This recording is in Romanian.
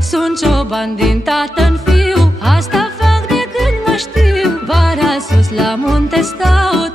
Sunt cioban din tată în fiu Asta fac de când mă știu. Vara sus la munte stau